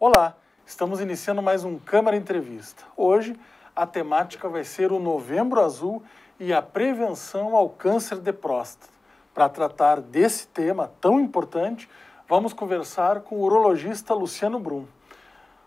Olá, estamos iniciando mais um Câmara Entrevista. Hoje a temática vai ser o Novembro Azul e a prevenção ao câncer de próstata. Para tratar desse tema tão importante, vamos conversar com o urologista Luciano Brum.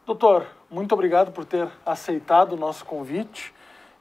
Doutor, muito obrigado por ter aceitado o nosso convite.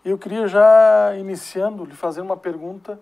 Eu queria já iniciando lhe fazer uma pergunta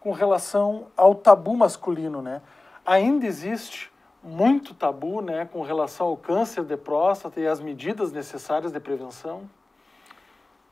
com relação ao tabu masculino, né? Ainda existe muito tabu né, com relação ao câncer de próstata e as medidas necessárias de prevenção?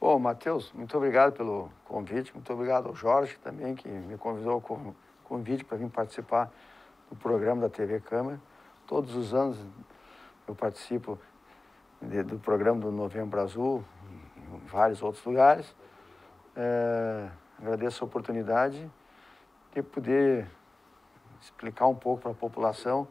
Bom, Matheus, muito obrigado pelo convite, muito obrigado ao Jorge também, que me convidou com convite para vir participar do programa da TV Câmara. Todos os anos eu participo de, do programa do Novembro Azul, em vários outros lugares. É, agradeço a oportunidade de poder explicar um pouco para a população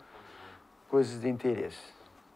coisas de interesse.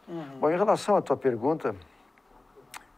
Uhum. Bom, em relação à tua pergunta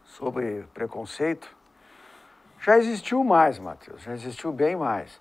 sobre preconceito, já existiu mais, Matheus, já existiu bem mais.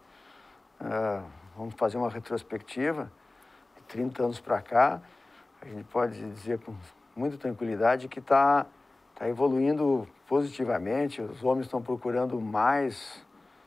Uh, vamos fazer uma retrospectiva de 30 anos para cá, a gente pode dizer com muita tranquilidade que está tá evoluindo positivamente, os homens estão procurando mais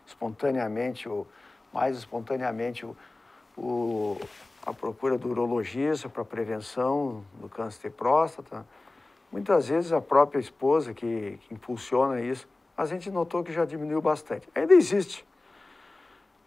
espontaneamente, ou mais espontaneamente o, o a procura do urologista para prevenção do câncer de próstata. Muitas vezes a própria esposa que, que impulsiona isso, mas a gente notou que já diminuiu bastante. Ainda existe,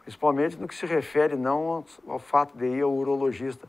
principalmente no que se refere não ao, fato de ir ao urologista,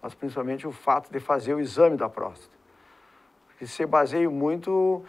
mas principalmente o fato de fazer o exame da próstata. Porque se baseia muito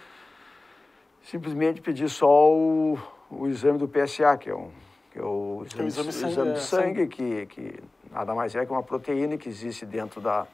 simplesmente pedir só o, o exame do PSA, que é, um, que é o exame, é exame, de é, sangue, que, que Nada mais é que uma proteína que existe dentro da,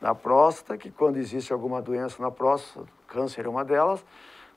da próstata, que quando existe alguma doença na próstata, câncer é uma delas,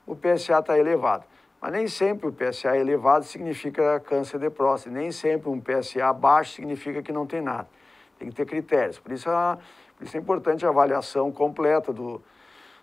o PSA está elevado. Mas nem sempre o PSA elevado significa câncer de próstata, nem sempre um PSA baixo significa que não tem nada. Tem que ter critérios. Por isso, a, por isso é importante a avaliação completa do,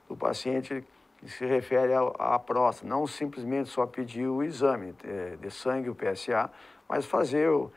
do paciente que se refere à, próstata. Não simplesmente só pedir o exame de, de sangue, o PSA, mas fazer o,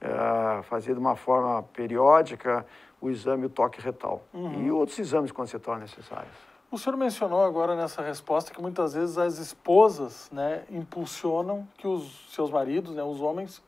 é, fazer de uma forma periódica o exame o toque retal uhum. e outros exames quando se tornam necessários. O senhor mencionou agora nessa resposta que muitas vezes as esposas né, impulsionam que os seus maridos, né, os homens,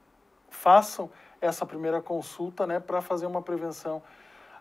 façam essa primeira consulta né, para fazer uma prevenção.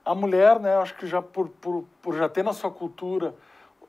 A mulher, né, acho que já por, por, por já ter na sua cultura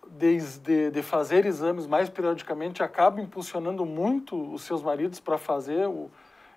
de, de, de fazer exames mais periodicamente, acaba impulsionando muito os seus maridos para fazer o,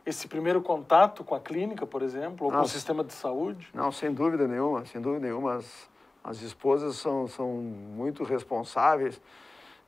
esse primeiro contato com a clínica, por exemplo, ou Nossa. com o sistema de saúde? Não, sem dúvida nenhuma, sem dúvida nenhuma. As, as esposas são, são muito responsáveis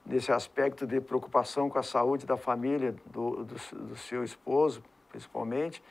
nesse aspecto de preocupação com a saúde da família, do, do, do seu esposo, principalmente,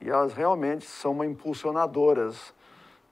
e elas realmente são uma impulsionadoras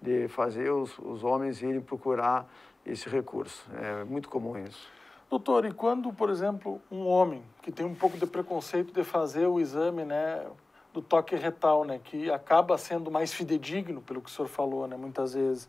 de fazer os, os homens irem procurar esse recurso. É muito comum isso. Doutor, e quando, por exemplo, um homem que tem um pouco de preconceito de fazer o exame né, do toque retal, né, que acaba sendo mais fidedigno, pelo que o senhor falou, né, muitas vezes,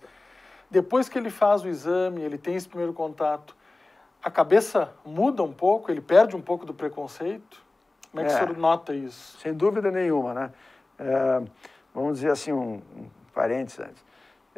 depois que ele faz o exame, ele tem esse primeiro contato, a cabeça muda um pouco, ele perde um pouco do preconceito? Como é que é, o senhor nota isso? Sem dúvida nenhuma, né? É, vamos dizer assim, um, um parênteses antes.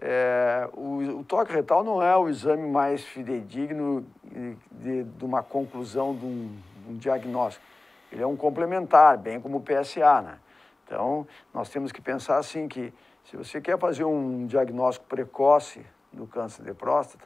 É, o, o, toque retal não é o exame mais fidedigno de, de, de uma conclusão de um, de um, diagnóstico. Ele é um complementar, bem como o PSA, né? Então, nós temos que pensar assim que se você quer fazer um diagnóstico precoce do câncer de próstata,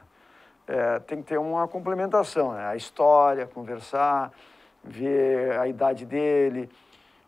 é, tem que ter uma complementação, né? A história, conversar, ver a idade dele,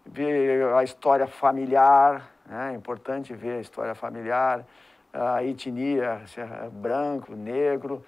ver a história familiar, né? É importante ver a história familiar, a etnia, é branco, negro,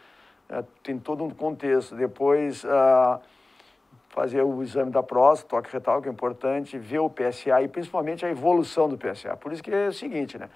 é, tem todo um contexto. Depois, fazer o exame da próstata, toque retal, que é importante, ver o PSA e principalmente a evolução do PSA. Por isso que é o seguinte, né?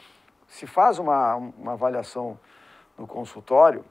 Se faz uma, uma avaliação no consultório,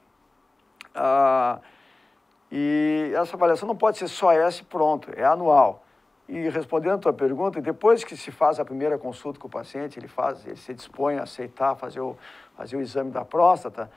e essa avaliação não pode ser só essa e pronto, é anual. E respondendo a tua pergunta, depois que se faz a primeira consulta com o paciente, ele faz, ele se dispõe a aceitar fazer o, fazer o exame da próstata,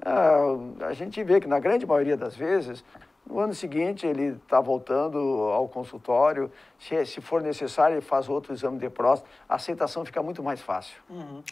é, a gente vê que na grande maioria das vezes, no ano seguinte ele está voltando ao consultório, se, se for necessário ele faz outro exame de próstata, a aceitação fica muito mais fácil. Uhum.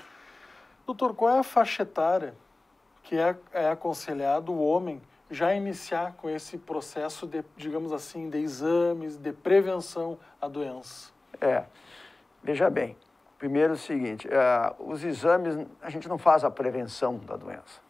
Doutor, qual é a faixa etária que é, é aconselhado o homem já iniciar com esse processo de, digamos assim, de exames, de prevenção à doença? É, veja bem, primeiro é o seguinte, uh, os exames, a gente não faz a prevenção da doença.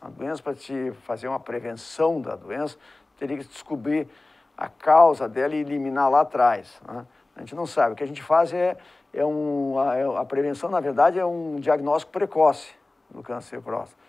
A doença, para te fazer uma prevenção da doença, teria que descobrir a causa dela e eliminar lá atrás. Né? A gente não sabe. O que a gente faz é, é um, a, é, a prevenção, na verdade, é um diagnóstico precoce do câncer de próstata.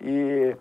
E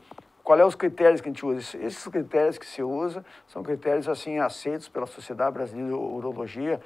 qual é os critérios que a gente usa? Esses critérios que se usa são critérios assim aceitos pela Sociedade Brasileira de Urologia,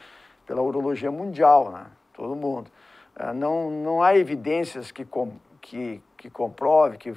pela urologia mundial, né? Todo mundo. É, não, não há evidências que, com, que, que comprove, que,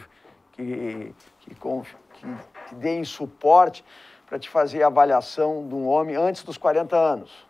que, que, que, que deem suporte para te fazer a avaliação de um homem antes dos 40 anos,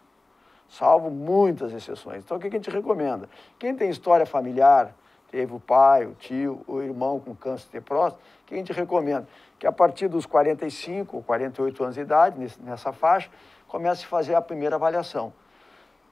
salvo muitas exceções. Então, o que a gente recomenda? Quem tem história familiar, teve o pai, o tio, o irmão com câncer de próstata, que a gente recomenda que a partir dos 45 ou 48 anos de idade, nessa faixa, comece a fazer a primeira avaliação.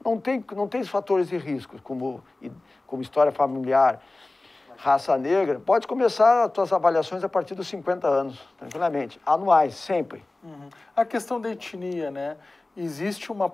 Não tem, não tem fatores de risco, como, como história familiar, raça negra. Pode começar as suas avaliações a partir dos 50 anos, tranquilamente, anuais, sempre. Uhum. A questão da etnia, né? Existe uma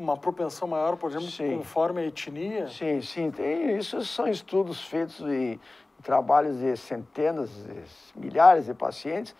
uma propensão maior, por exemplo, sim. conforme a etnia? Sim, sim. Tem, isso são estudos feitos em trabalhos de centenas, de milhares de pacientes,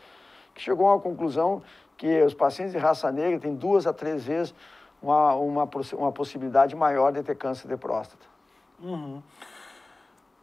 que chegou à conclusão que os pacientes de raça negra têm duas a três vezes uma, uma, uma possibilidade maior de ter câncer de próstata. Uhum.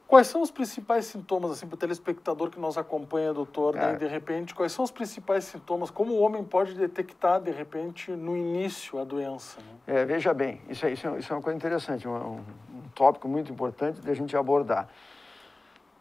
Quais são os principais sintomas, assim, para o telespectador que nos acompanha, doutor, de repente, quais são os principais sintomas? Como o homem pode detectar, de repente, no início a doença? Né? É, veja bem, isso é, isso, é, isso é uma coisa interessante, um, um, um tópico muito importante da gente abordar.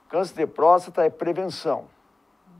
Câncer de próstata é prevenção.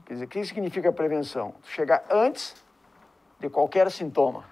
Quer dizer, o que significa prevenção? Chegar antes de qualquer sintoma.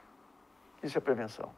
Isso é prevenção.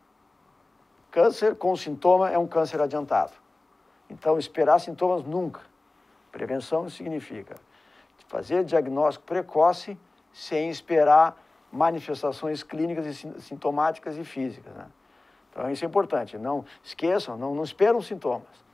Câncer com sintoma é um câncer adiantado. Então, esperar sintomas nunca. Prevenção significa fazer diagnóstico precoce sem esperar manifestações clínicas e sintomáticas e físicas. Né? Então, isso é importante. Não esqueçam, não, não esperam sintomas.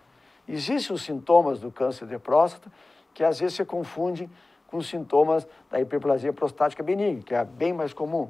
Existem os sintomas do câncer de próstata que às vezes se confundem com os sintomas da hiperplasia prostática benigna, que é bem mais comum,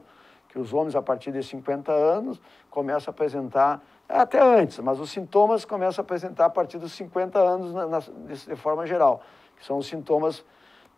que os homens a partir de 50 anos começam a apresentar até antes, mas os sintomas começam a apresentar a partir dos 50 anos na, na, de, forma geral, que são os sintomas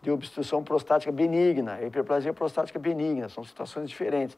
de obstrução prostática benigna, hiperplasia prostática benigna, são situações diferentes.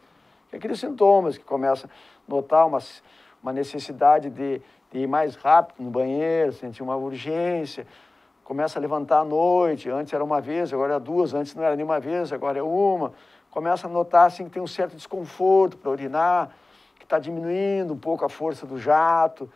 E aqueles sintomas que começam a notar uma, uma necessidade de, de ir mais rápido no banheiro, sentir uma urgência, começa a levantar à noite, antes era uma vez, agora é duas, antes não era nenhuma vez, agora é uma, começa a notar assim que tem um certo desconforto para urinar, está diminuindo um pouco a força do jato,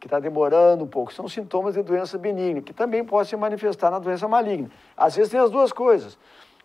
que está demorando um pouco. São sintomas de doença benigna, que também pode se manifestar na doença maligna. Às vezes tem as duas coisas.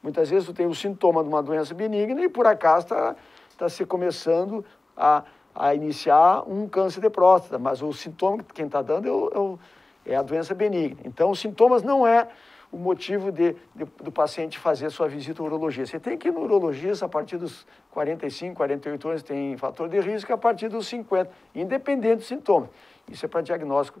Muitas vezes tu tem o sintoma de uma doença benigna e por acaso está tá se começando a, a iniciar um câncer de próstata, mas o sintoma que quem está dando é, o, é, é a doença benigna. Então, os sintomas não é o motivo de, de, do paciente fazer sua visita ao urologista. Você tem que ir no urologista a partir dos 45, 48 anos, tem fator de risco, a partir dos 50, independente dos sintomas. Isso é para diagnóstico,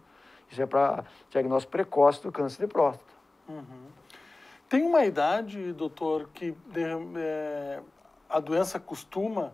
isso é para diagnóstico precoce do câncer de próstata. Uhum. Tem uma idade, doutor, que de, é, a doença costuma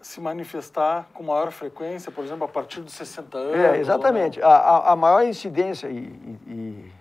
se manifestar com maior frequência, por exemplo, a partir dos 60 anos? É, exatamente. A, a, maior incidência e, e,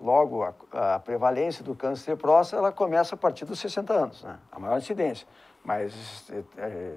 logo a, a, prevalência do câncer de próstata ela começa a partir dos 60 anos, né? a maior incidência. Mas é, é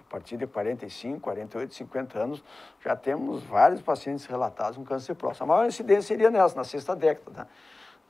a partir de 45, 48, 50 anos já temos vários pacientes relatados com câncer de próstata. A maior incidência seria nessa, na sexta década, né?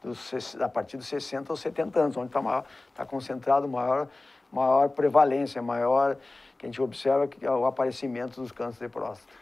Dos, a partir dos 60 aos 70 anos, onde está tá concentrado maior, maior prevalência, maior que a gente observa que é o aparecimento dos cânceres de próstata.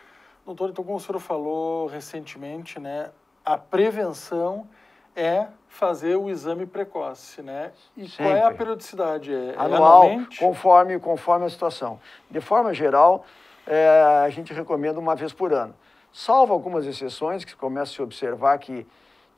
Doutor, então como o senhor falou recentemente, né, a prevenção é fazer o exame precoce, né? E Sempre. qual é a periodicidade? É, Anual, é conforme, conforme a situação. De forma geral, é, a gente recomenda uma vez por ano. Salvo algumas exceções que começa a se observar que,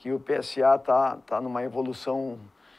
que o PSA está tá numa evolução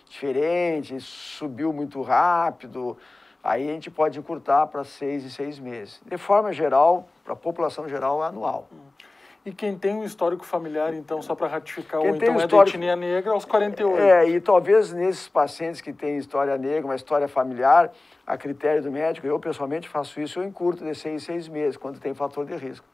diferente, subiu muito rápido, aí a gente pode encurtar para seis e seis meses. De forma geral, para a população geral, é anual. Hum. E quem tem um histórico familiar, então, só para ratificar, quem ou então um é histórico... da etnia negra, aos 48. É, e talvez nesses pacientes que têm história negra, uma história familiar, a critério do médico, eu pessoalmente faço isso, eu encurto de seis, seis meses, quando tem fator de risco.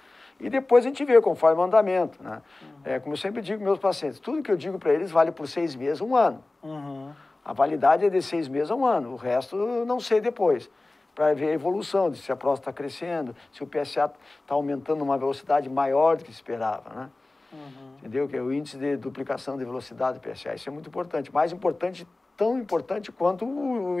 E depois a gente vê conforme o andamento. Né? Uhum. É, como eu sempre digo meus pacientes, tudo que eu digo para eles vale por seis meses, um ano. Uhum. A validade é de seis meses a um ano, o resto não sei depois para ver a evolução, de se a próstata está crescendo, se o PSA está aumentando uma velocidade maior do que se esperava, né? Uhum. Entendeu? Que é o índice de duplicação de velocidade do PSA. Isso é muito importante. Mais importante, tão importante quanto o, o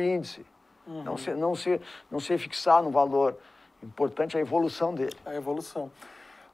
índice. Uhum. Não, se, não, se, não se fixar no valor. Importante é a evolução dele. A evolução.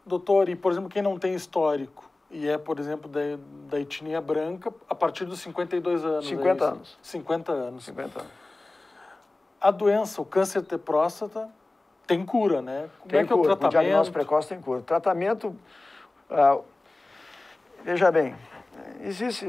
Doutor, e por exemplo, quem não tem histórico e é, por exemplo, da, da etnia branca, a partir dos 52 anos. 50 é anos. 50 anos. 50 anos a doença, o câncer de próstata, tem cura, né? Como tem é que cura. é o tratamento? O diagnóstico precoce tem cura. O tratamento, ah, veja bem, existe,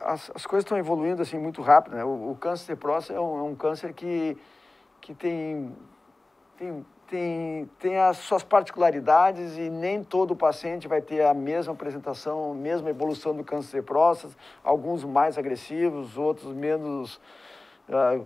as, as, coisas estão evoluindo assim muito rápido, né? O, o câncer de próstata é um, é um, câncer que, que tem, tem, tem, tem as suas particularidades e nem todo paciente vai ter a mesma apresentação, a mesma evolução do câncer de próstata, alguns mais agressivos, outros menos... De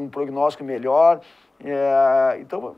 um prognóstico melhor. É, então,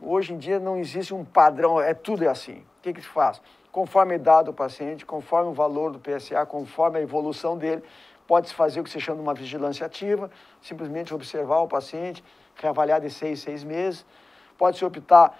hoje em dia não existe um padrão, é tudo é assim. O que, que se faz? Conforme a idade do paciente, conforme o valor do PSA, conforme a evolução dele, pode-se fazer o que se chama uma vigilância ativa, simplesmente observar o paciente, reavaliar de seis, seis meses. Pode-se optar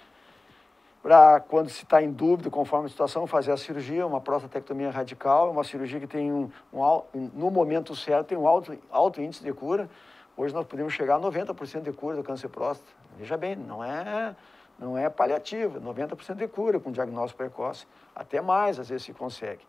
para, quando se está em dúvida, conforme a situação, fazer a cirurgia, uma prostatectomia radical, uma cirurgia que tem um, um no momento certo, tem um alto, alto índice de cura. Hoje nós podemos chegar a 90% de cura do câncer de próstata. Veja bem, não é, não é paliativo, 90% de cura com diagnóstico precoce. Até mais, às vezes, se consegue.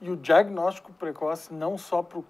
E o diagnóstico precoce, não só para o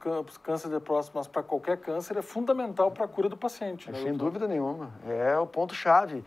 câncer de próstata, mas para qualquer câncer, é fundamental para a cura do paciente. Né, Sem doutor? dúvida nenhuma. É o ponto-chave.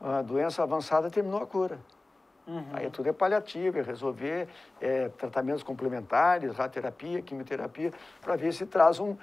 A doença avançada terminou a cura. Uhum. Aí tudo é paliativo, é resolver é, tratamentos complementares, radioterapia, quimioterapia, para ver se traz um,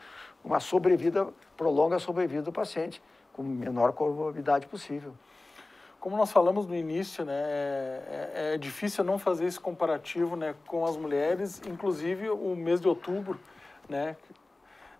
uma sobrevida, prolonga a sobrevida do paciente com menor comorbidade possível. Como nós falamos no início, né, é, é, é, difícil não fazer esse comparativo né, com as mulheres, inclusive o mês de outubro, né,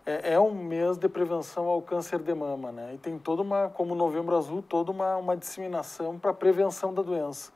é, é, um mês de prevenção ao câncer de mama, né, e tem toda uma, como Novembro Azul, toda uma, uma disseminação para a prevenção da doença.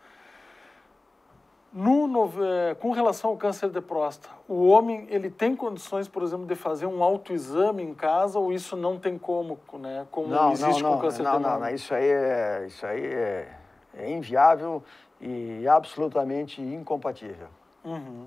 No, no, é, com relação ao câncer de próstata, o homem ele tem condições, por exemplo, de fazer um autoexame em casa ou isso não tem como, né? Como não, existe não, com o câncer não, de mama? Não, não, isso aí é, isso aí é, é inviável e absolutamente incompatível. Uhum.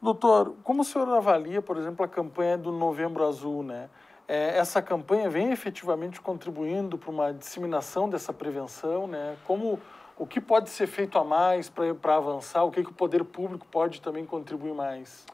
Doutor, como o senhor avalia, por exemplo, a campanha do Novembro Azul, né? É, essa campanha vem efetivamente contribuindo para uma disseminação dessa prevenção, né? Como o que pode ser feito a mais para avançar? O que, que o poder público pode também contribuir mais?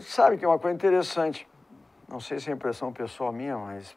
Sabe que é uma coisa interessante. Não sei se é impressão pessoal minha, mas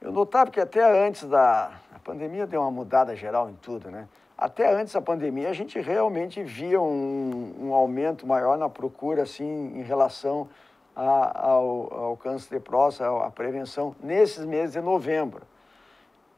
eu notava que até antes da a pandemia deu uma mudada geral em tudo, né? Até antes da pandemia a gente realmente via um, um aumento maior na procura, assim, em relação a, ao, ao câncer de próstata, à prevenção, nesses meses de novembro.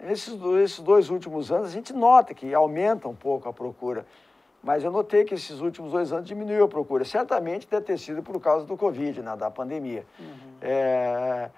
Nesses dois, dois últimos anos, a gente nota que aumenta um pouco a procura. Mas eu notei que esses últimos dois anos diminuiu a procura. Certamente deve ter sido por causa do Covid, né, da pandemia. Uhum. É,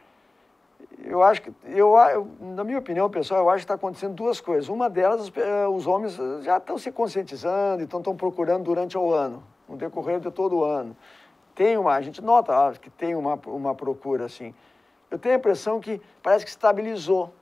eu acho que, eu, eu, na minha opinião, pessoal, eu acho que está acontecendo duas coisas. Uma delas, os homens já estão se conscientizando e estão procurando durante o ano, no decorrer de todo o ano. Tem uma, a gente nota que tem uma, uma procura assim. Eu tenho a impressão que parece que estabilizou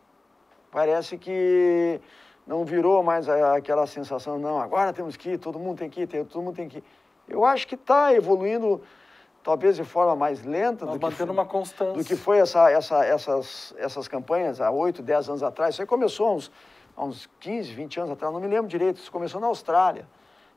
parece que não virou mais aquela sensação, não, agora temos que ir, todo mundo tem que ir, todo mundo tem que ir. Eu acho que está evoluindo, talvez de forma mais lenta Nós do que, foi, uma constância. do que foi essa, essa, essas, essas campanhas há 8, 10 anos atrás. Isso aí começou há uns, há uns 15, 20 anos atrás, não me lembro direito, isso começou na Austrália.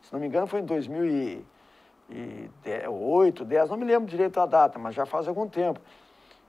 Se não me engano, foi em 2008, 10, não me lembro direito a data, mas já faz algum tempo.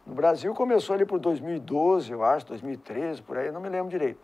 No Brasil começou ali por 2012, eu acho, 2013, por aí, não me lembro direito.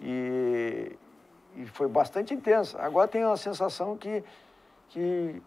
E, e foi bastante intensa. Agora tem uma sensação que, que,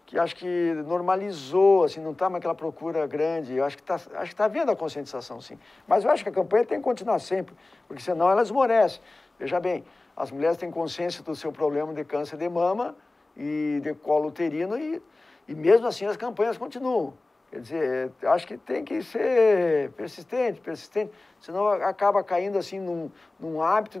que acho que normalizou, assim, não está mais aquela procura grande. Eu acho que está tá vendo a conscientização, sim. Mas eu acho que a campanha tem que continuar sempre, porque senão ela esmorece. Veja bem, as mulheres têm consciência do seu problema de câncer de mama e de colo uterino e, e mesmo assim as campanhas continuam. Quer dizer, acho que tem que ser persistente, persistente, senão acaba caindo assim num, num hábito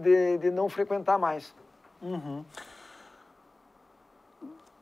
de, de não frequentar mais. Uhum.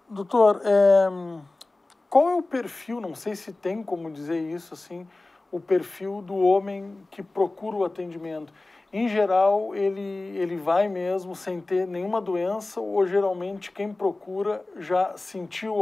Doutor, é, qual é o perfil, não sei se tem como dizer isso assim, o perfil do homem que procura o atendimento? Em geral, ele, ele vai mesmo sem ter nenhuma doença ou geralmente quem procura já sentiu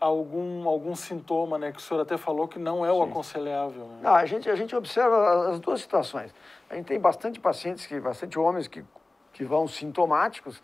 algum, algum sintoma, né? Que o senhor até falou que não é o Sim. aconselhável. Né? Não, a, gente, a gente observa as duas situações. A gente tem bastante pacientes, que, bastante homens que, que vão sintomáticos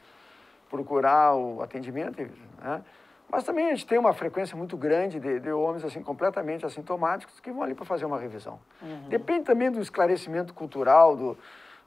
procurar o atendimento, né? Mas também a gente tem uma frequência muito grande de, de homens assim completamente assintomáticos que vão ali para fazer uma revisão. Uhum. Depende também do esclarecimento cultural, do,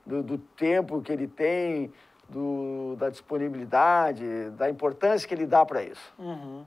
do, do tempo que ele tem, do, da disponibilidade, da importância que ele dá para isso. Uhum.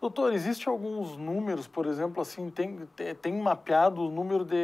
Doutor, existe alguns números, por exemplo, assim, tem, tem mapeado o número de,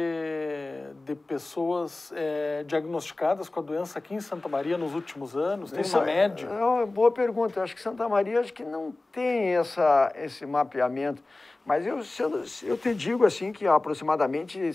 de pessoas é, diagnosticadas com a doença aqui em Santa Maria nos últimos anos? Tem Isso uma é, média? É uma boa pergunta. Eu acho que Santa Maria acho que não tem essa, esse mapeamento. Mas eu, eu te digo assim que aproximadamente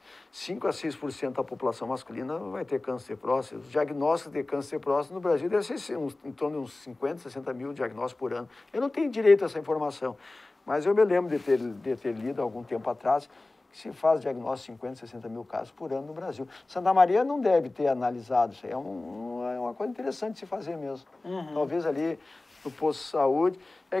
5 a 6% da população masculina vai ter câncer de próstata. Os diagnósticos de câncer de próstata no Brasil deve ser uns, em torno de uns 50, 60 mil diagnósticos por ano. Eu não tenho direito a essa informação, mas eu me lembro de ter, de ter lido algum tempo atrás que se faz diagnóstico de 50, 60 mil casos por ano no Brasil. Santa Maria não deve ter analisado isso. É, um, é uma coisa interessante de se fazer mesmo. Uhum. Talvez ali no posto de saúde. É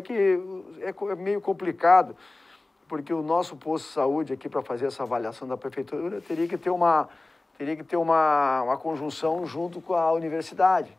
que é, é meio complicado porque o nosso posto de saúde aqui para fazer essa avaliação da prefeitura teria que ter uma teria que ter uma, uma conjunção junto com a universidade,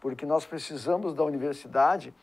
porque nós precisamos da universidade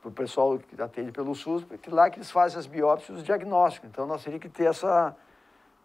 para o pessoal que atende pelo SUS, porque lá que eles fazem as biópsias os diagnósticos. Então nós teríamos que ter essa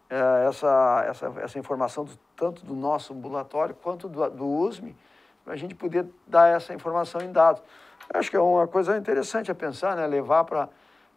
é, essa, essa, essa informação do, tanto do nosso ambulatório quanto do, do USME, para a gente poder dar essa informação em dados. Eu acho que é uma coisa interessante a pensar, né? levar para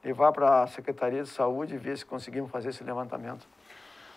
levar para a Secretaria de Saúde e ver se conseguimos fazer esse levantamento.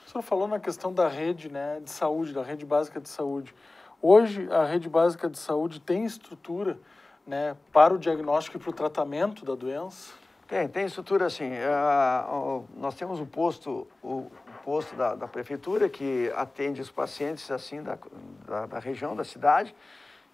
O senhor falou na questão da rede né, de saúde, da rede básica de saúde. Hoje, a rede básica de saúde tem estrutura né, para o diagnóstico e para o tratamento da doença? Tem, tem estrutura assim. Uh, nós temos um posto, o posto da, da, prefeitura que atende os pacientes assim da, da, da região, da cidade.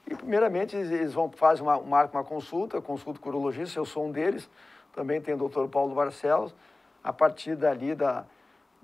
E primeiramente eles vão fazer uma, marcam uma consulta, consulta com o urologista, eu sou um deles também tem o doutor Paulo Barcelos. A partir dali, da,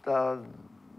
da,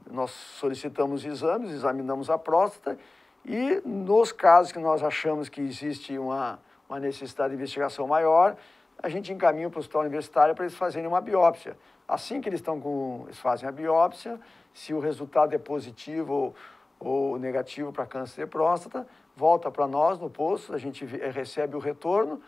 nós solicitamos exames, examinamos a próstata e nos casos que nós achamos que existe uma, uma necessidade de investigação maior, a gente encaminha para o hospital universitário para eles fazerem uma biópsia. Assim que eles estão com, eles fazem a biópsia, se o resultado é positivo ou, ou negativo para câncer de próstata, volta para nós no posto, a gente recebe o retorno,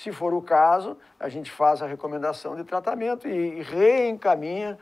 se for o caso, a gente faz a recomendação de tratamento e, reencaminha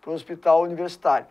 para o hospital universitário.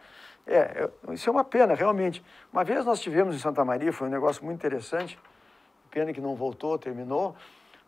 É, isso é uma pena, realmente. Uma vez nós tivemos em Santa Maria, foi um negócio muito interessante, pena que não voltou, terminou.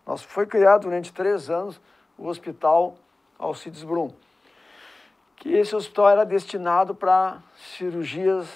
Nós foi criado durante três anos o Hospital Alcides Brum, que esse hospital era destinado para cirurgias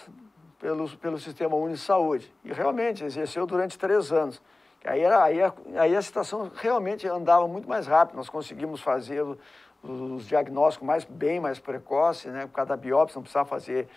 pelo, pelo Sistema Único de Saúde. E realmente exerceu durante três anos. Aí, era, aí, a, aí a situação realmente andava muito mais rápido, nós conseguimos fazer os, os diagnósticos mais, bem mais precoces, né? por causa da biópsia, não precisava fazer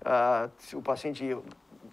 uh, se o paciente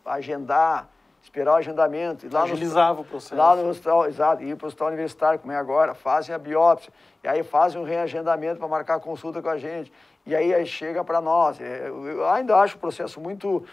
agendar, esperar o agendamento. E lá Agilizava no, o processo. Lá no hospital, exato, ir para o hospital universitário, como é agora, fazem a biópsia, e aí fazem um reagendamento para marcar a consulta com a gente, e aí, aí chega para nós. É, eu ainda acho o processo muito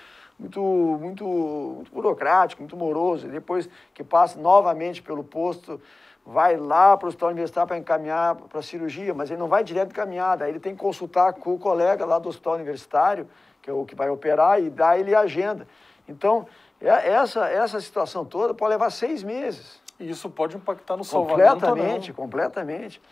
muito, muito, muito burocrático, muito moroso. E depois que passa novamente pelo posto, vai lá para o hospital universitário para encaminhar para a cirurgia, mas ele não vai direto encaminhado, aí ele tem que consultar com o colega lá do hospital universitário, que é o que vai operar, e dá ele a agenda. Então, é, essa, essa situação toda pode levar seis meses. E isso pode impactar no salvamento Completamente, completamente.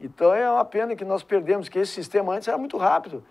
Então, é uma pena que nós perdemos, que esse sistema antes era muito rápido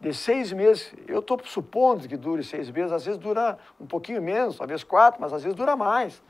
de seis meses, eu estou supondo que dure seis meses, às vezes dura um pouquinho menos, talvez quatro, mas às vezes dura mais.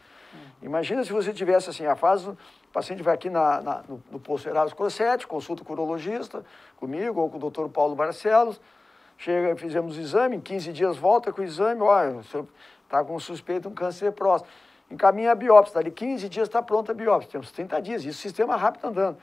Imagina se você tivesse assim, a fase, o paciente vai aqui na, na, no, no posto Erasmus Crossetti, consulta com o urologista, comigo ou com o doutor Paulo Barcelos, chega, fizemos o exame, em 15 dias volta com o exame, olha, o senhor está com suspeito um câncer de próstata. encaminha a biópsia, dali 15 dias está pronta a biópsia, temos 30 dias, isso sistema rápido andando.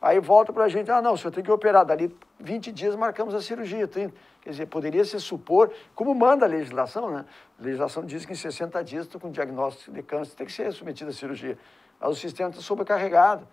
Aí volta para a gente, ah, não, o senhor tem que operar, dali 20 dias marcamos a cirurgia. 30. Quer dizer, poderia se supor, como manda a legislação, né? A legislação diz que em 60 dias, tu, com diagnóstico de câncer, tem que ser submetido à cirurgia. Mas o sistema está sobrecarregado.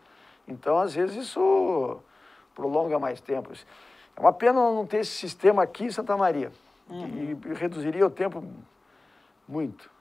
Então, às vezes, isso prolonga mais tempo. É uma pena não ter esse sistema aqui em Santa Maria. Uhum. E reduziria o tempo muito.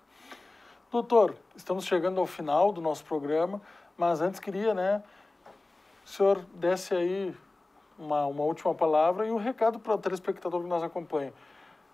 Doutor, estamos chegando ao final do nosso programa, mas antes queria, né, o senhor desse aí uma, uma última palavra e um recado para o telespectador que nos acompanha.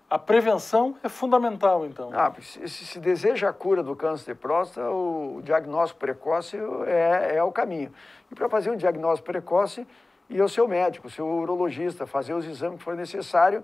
A prevenção é fundamental, então. Ah, se, se, deseja a cura do câncer de próstata, o diagnóstico precoce é, é o caminho. E para fazer um diagnóstico precoce, ir ao seu médico, seu urologista, fazer os exames que for necessário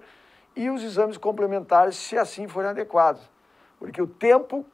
e os exames complementares, se assim forem adequados. Porque o tempo,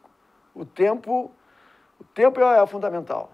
o tempo, o tempo é, é fundamental.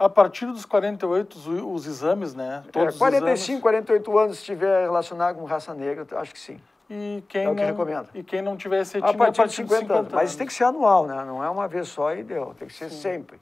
A partir dos 48, os, os exames, né? É, Todos é, 45, exames... 48 anos, se estiver relacionado com raça negra, acho que sim. E quem é o que não. E quem não tiver esse a partir, de 50, 50 anos. Mas tem que ser anual, né? Não é uma vez só e deu. Tem que ser sim. sempre.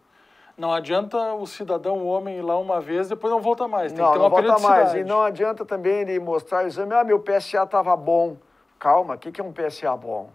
Não adianta o cidadão, o homem, ir lá uma vez, depois não volta mais. Tem não, que ter uma não volta mais. E não adianta também ele mostrar o exame, ah, meu PSA estava bom. Calma, o que, que é um PSA bom?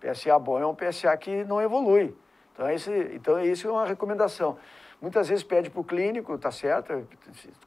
PSA bom é um PSA que não evolui. Então, esse, então isso é uma recomendação. Muitas vezes pede para o clínico, tá certo,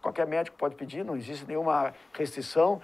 qualquer médico pode pedir, não existe nenhuma restrição.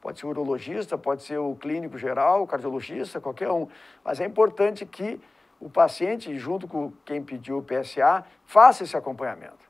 Pode ser o urologista, pode ser o clínico geral, o cardiologista, qualquer um. Mas é importante que o paciente, junto com quem pediu o PSA, faça esse acompanhamento.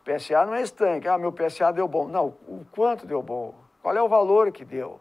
O PSA não é estanque, ah, meu PSA deu bom. Não, o quanto deu bom, qual é o valor que deu.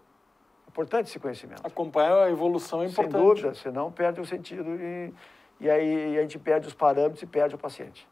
Importante esse conhecimento. Acompanhar a evolução é importante. Sem dúvida, senão perde o sentido e, e aí a gente perde os parâmetros e perde o paciente.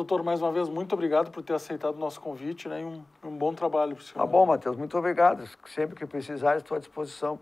Doutor, mais uma vez, muito obrigado por ter aceitado o nosso convite né, e um, um bom trabalho para o senhor. Tá bom, Matheus, muito obrigado. Sempre que precisar, estou à disposição,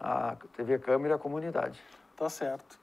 a TV Câmara e a comunidade. Tá certo.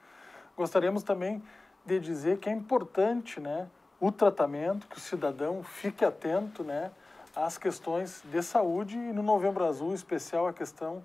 Gostaríamos também de dizer que é importante né, o tratamento, que o cidadão fique atento né, às questões de saúde e no Novembro Azul, em especial a questão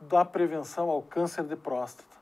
da prevenção ao câncer de próstata.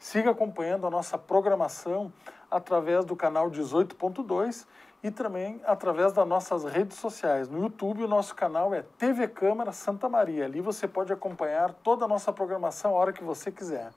Siga acompanhando a nossa programação através do canal 18.2 e também através das nossas redes sociais. No YouTube, o nosso canal é TV Câmara Santa Maria. Ali você pode acompanhar toda a nossa programação a hora que você quiser.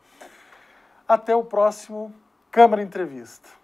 Até o próximo Câmara Entrevista.